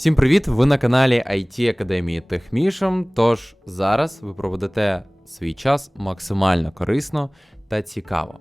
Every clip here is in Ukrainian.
Всім привіт! Ви на каналі IT Академії Техмішем. Тож зараз ви проведете свій час максимально корисно та цікаво.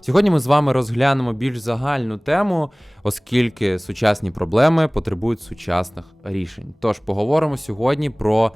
Сьогодні ми з вами розглянемо більш загальну тему, оскільки сучасні проблеми потребують сучасних рішень. Тож поговоримо сьогодні про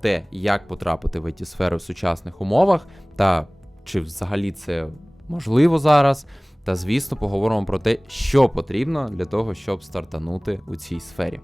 те, як потрапити в it сферу в сучасних умовах, та чи взагалі це можливо зараз. Та звісно, поговоримо про те, що потрібно для того, щоб стартанути у цій сфері.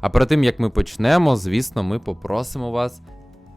А перед тим як ми почнемо, звісно, ми попросимо вас,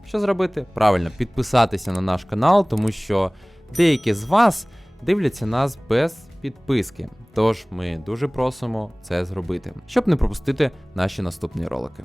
що зробити? Правильно, підписатися на наш канал, тому що деякі з вас дивляться нас без підписки. Тож ми дуже просимо це зробити, щоб не пропустити наші наступні ролики.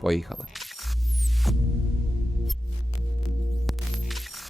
Поїхали!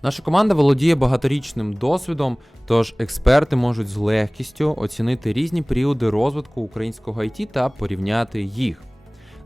Наша команда володіє багаторічним досвідом, тож експерти можуть з легкістю оцінити різні періоди розвитку українського IT та порівняти їх.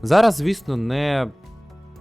Зараз, звісно, не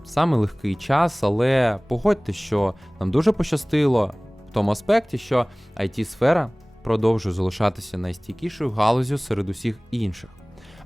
саме легкий час, але погодьте, що нам дуже пощастило в тому аспекті, що IT-сфера продовжує залишатися найстійкішою галузю серед усіх інших.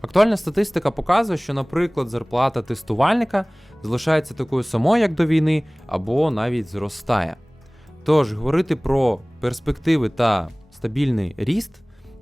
Актуальна статистика показує, що, наприклад, зарплата тестувальника залишається такою самою, як до війни, або навіть зростає. Тож, говорити про перспективи та стабільний ріст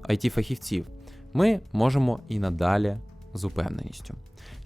IT-фахівців ми можемо і надалі з упевненістю.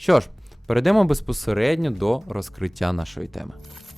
Що ж, перейдемо безпосередньо до розкриття нашої теми.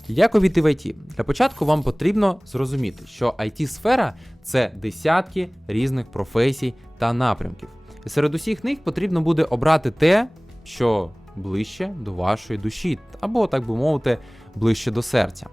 Як увійти в IT? Для початку вам потрібно зрозуміти, що IT-сфера це десятки різних професій та напрямків. І серед усіх них потрібно буде обрати те, що ближче до вашої душі, або, так би мовити, ближче до серця.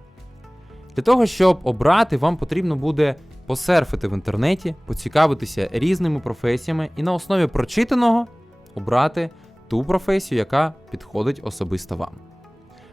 Для того, щоб обрати, вам потрібно буде посерфити в інтернеті, поцікавитися різними професіями і на основі прочитаного обрати ту професію, яка підходить особисто вам.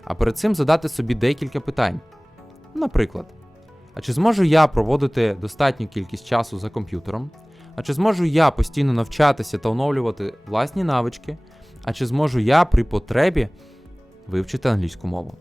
А перед цим задати собі декілька питань. Наприклад, а чи зможу я проводити достатню кількість часу за комп'ютером? А чи зможу я постійно навчатися та оновлювати власні навички? А чи зможу я при потребі вивчити англійську мову?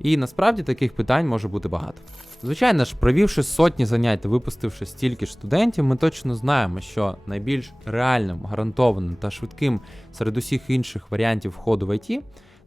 І насправді таких питань може бути багато. Звичайно ж, провівши сотні занять та випустивши стільки ж студентів, ми точно знаємо, що найбільш реальним, гарантованим та швидким серед усіх інших варіантів входу в IT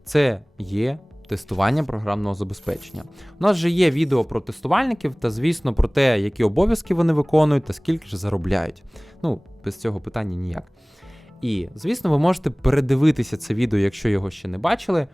це є тестування програмного забезпечення. У нас вже є відео про тестувальників та, звісно, про те, які обов'язки вони виконують та скільки ж заробляють. Ну, без цього питання ніяк. І, звісно, ви можете передивитися це відео, якщо його ще не бачили.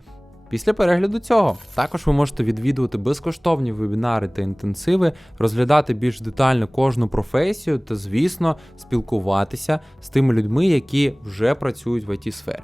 Після перегляду цього також ви можете відвідувати безкоштовні вебінари та інтенсиви, розглядати більш детально кожну професію та, звісно, спілкуватися з тими людьми, які вже працюють в it сфері.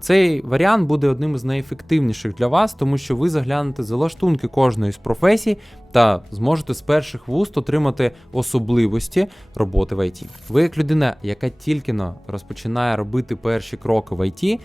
Цей варіант буде одним із найефективніших для вас, тому що ви заглянете за лаштунки кожної з професій та зможете з перших вуст отримати особливості роботи в IT. Ви, як людина, яка тільки розпочинає робити перші кроки в IT,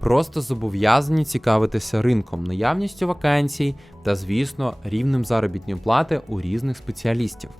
просто зобов'язані цікавитися ринком, наявністю вакансій та, звісно, рівнем заробітної плати у різних спеціалістів.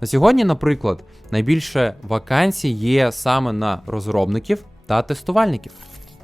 На сьогодні, наприклад, найбільше вакансій є саме на розробників та тестувальників.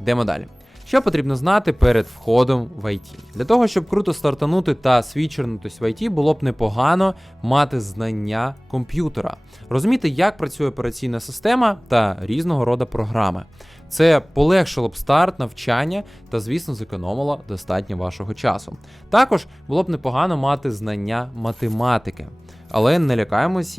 Йдемо далі. Що потрібно знати перед входом в IT? Для того, щоб круто стартанути та свідчернутись в IT, було б непогано мати знання комп'ютера, розуміти, як працює операційна система та різного роду програми. Це полегшило б старт навчання та, звісно, зекономило достатньо вашого часу. Також було б непогано мати знання математики. Але не лякаємось,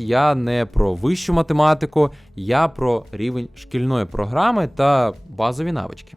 я не про вищу математику, я про рівень шкільної програми та базові навички.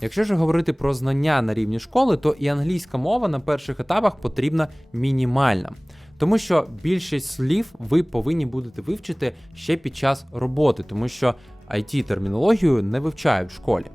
Якщо ж говорити про знання на рівні школи, то і англійська мова на перших етапах потрібна мінімальна. Тому що більшість слів ви повинні будете вивчити ще під час роботи, тому що it термінологію не вивчають в школі.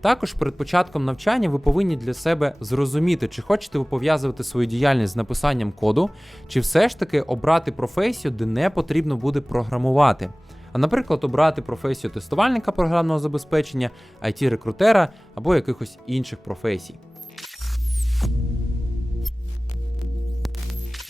Також перед початком навчання ви повинні для себе зрозуміти, чи хочете ви пов'язувати свою діяльність з написанням коду, чи все ж таки обрати професію, де не потрібно буде програмувати. А, наприклад, обрати професію тестувальника програмного забезпечення, it рекрутера або якихось інших професій.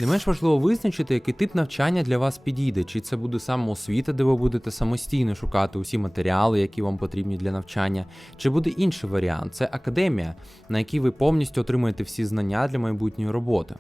Не менш важливо визначити, який тип навчання для вас підійде, чи це буде самоосвіта, де ви будете самостійно шукати усі матеріали, які вам потрібні для навчання, чи буде інший варіант це академія, на якій ви повністю отримаєте всі знання для майбутньої роботи.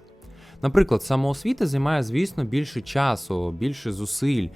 Наприклад, самоосвіта займає, звісно, більше часу, більше зусиль.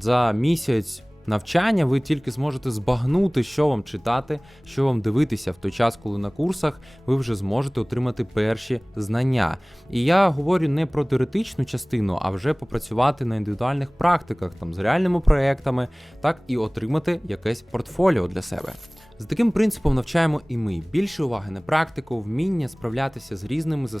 За місяць навчання, ви тільки зможете збагнути, що вам читати, що вам дивитися в той час, коли на курсах ви вже зможете отримати перші знання. І я говорю не про теоретичну частину, а вже попрацювати на індивідуальних практиках, там з реальними проектами, так і отримати якесь портфоліо для себе. За таким принципом навчаємо і ми більше уваги на практику, вміння справлятися з різними за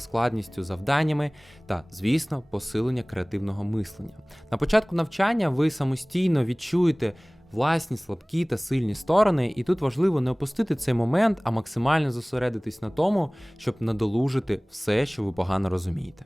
складністю завданнями та, звісно, посилення креативного мислення. На початку навчання ви самостійно відчуєте власні слабкі та сильні сторони, і тут важливо не опустити цей момент, а максимально зосередитись на тому, щоб надолужити все, що ви погано розумієте.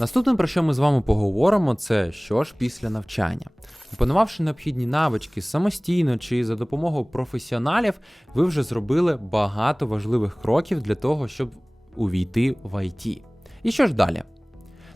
Наступне, про що ми з вами поговоримо, це що ж після навчання. Опанувавши необхідні навички самостійно чи за допомогою професіоналів, ви вже зробили багато важливих кроків для того, щоб увійти в IT. І що ж далі?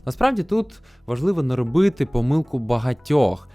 Насправді тут важливо не робити помилку багатьох.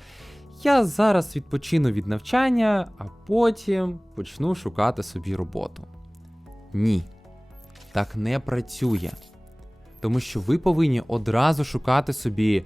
Я зараз відпочину від навчання, а потім почну шукати собі роботу. Ні, так не працює. Тому що ви повинні одразу шукати собі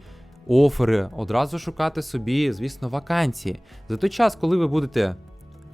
офери, одразу шукати собі, звісно, вакансії. За той час, коли ви будете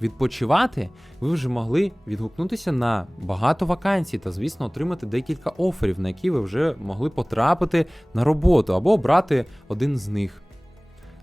відпочивати, ви вже могли відгукнутися на багато вакансій та, звісно, отримати декілька оферів, на які ви вже могли потрапити на роботу або обрати один з них.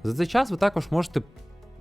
За цей час ви також можете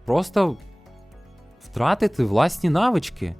просто втратити власні навички,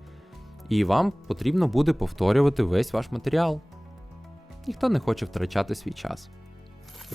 і вам потрібно буде повторювати весь ваш матеріал. Ніхто не хоче втрачати свій час.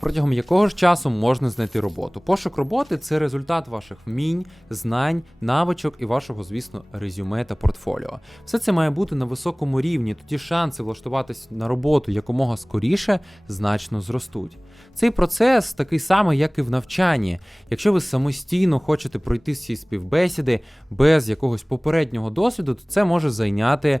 Протягом якого ж часу можна знайти роботу? Пошук роботи це результат ваших вмінь, знань, навичок і вашого, звісно, резюме та портфоліо. Все це має бути на високому рівні, тоді шанси влаштуватись на роботу якомога скоріше значно зростуть. Цей процес такий самий, як і в навчанні. Якщо ви самостійно хочете пройти всі співбесіди без якогось попереднього досвіду, то це може зайняти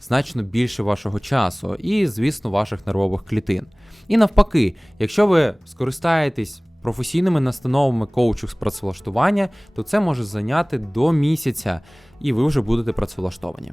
значно більше вашого часу і, звісно, ваших нервових клітин. І навпаки, якщо ви скористаєтесь професійними настановами коучу з працевлаштування, то це може зайняти до місяця, і ви вже будете працевлаштовані.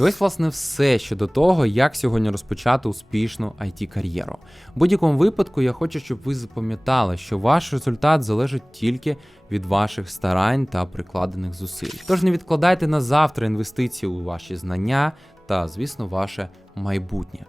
І ось, власне, все щодо того, як сьогодні розпочати успішну it кар'єру В будь-якому випадку я хочу, щоб ви запам'ятали, що ваш результат залежить тільки від ваших старань та прикладених зусиль. Тож не відкладайте на завтра інвестиції у ваші знання та, звісно, ваше майбутнє.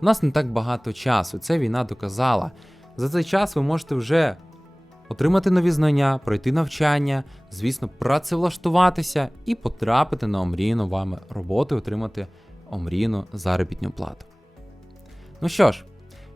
У нас не так багато часу, це війна доказала. За цей час ви можете вже отримати нові знання, пройти навчання, звісно, працевлаштуватися і потрапити на омріяну вами роботу отримати омріяну заробітну плату. Ну що ж,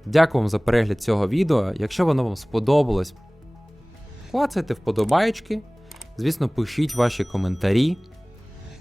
дякую вам за перегляд цього відео. Якщо воно вам сподобалось, клацайте вподобайки, звісно, пишіть ваші коментарі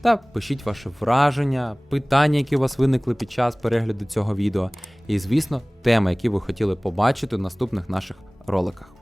та пишіть ваше враження, питання, які у вас виникли під час перегляду цього відео, і, звісно, теми, які ви хотіли побачити в наступних наших роликах.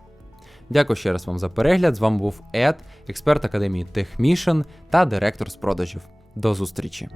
Дякую ще раз вам за перегляд. З вами був Ед, експерт Академії TechMission та директор з продажів. До зустрічі!